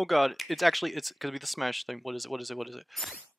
Oh god, it's actually it's gonna be the smash thing. What is it? What is it? What is it?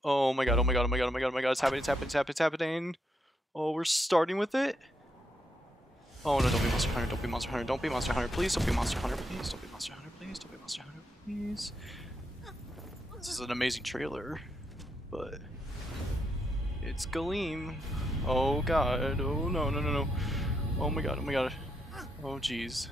Oh my god, oh my god, oh my god, oh my god, oh my god, it's happening, it's happening, it's happening, it's happening. Oh, we're starting with it. Oh no, don't be Monster Hunter, don't be Monster Hunter, don't be Monster Hunter, please, don't be Monster Hunter, please, don't be Monster Hunter, please, don't be Monster Hunter, please. This is an amazing trailer, but it's Galeem. Oh god, oh no, no, no, no. Oh my god, oh my god. Oh jeez.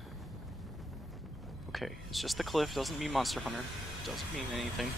Okay, it's just the cliff, doesn't mean Monster Hunter. Doesn't mean anything.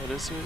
What is it?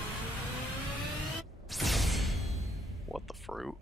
What the fruit?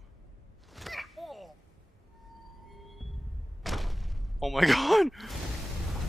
Oh my god!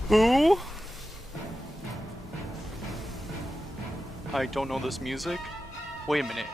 Who? I don't know this music. Wait a minute.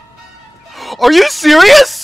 Are you serious?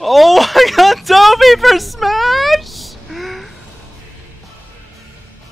Oh my god, Toby for Smash!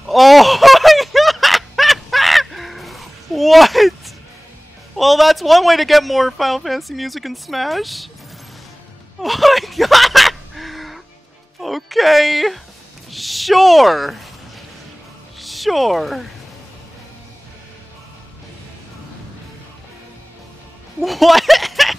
Oh my god! What? Well, that's one way to get more Final Fantasy music in Smash. Oh my god! Okay. Sure. Sure. What?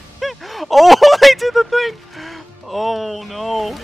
oh, I did the thing! Oh no.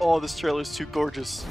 Oh, this trailer is too gorgeous.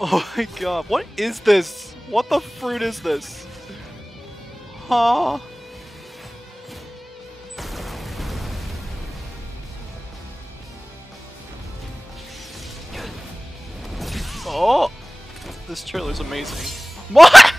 Oh my god, what is this? What the fruit is this? Huh? Oh! This trailer is amazing. What?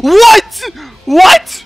What? What?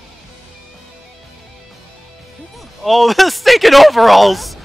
Oh, the stinking overalls!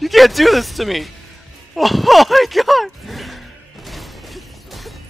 You can't do this to me! Oh my god!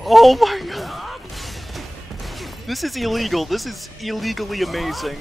Oh my god! This is illegal. This is illegally amazing.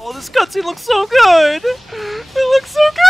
Oh, this cutscene looks so good! It looks so good!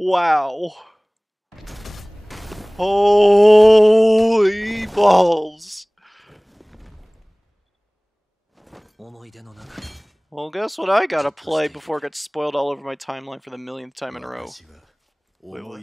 Wow. Holy balls. Well, guess what I gotta play before it gets spoiled all over my timeline for the millionth time in a row. Wait, what?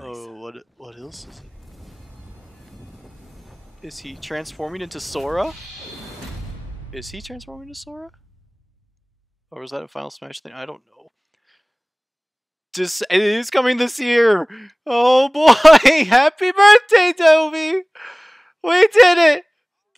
Oh, what, what else is it? Is he transforming into Sora? Is he transforming into Sora? Or was that a Final Smash thing? I don't know. Just it is coming this year. Oh boy! Happy birthday, Toby! We did it!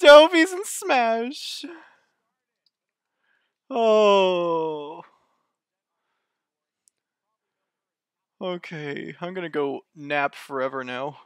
Toby's in Smash. Oh. Okay, I'm gonna go nap forever now.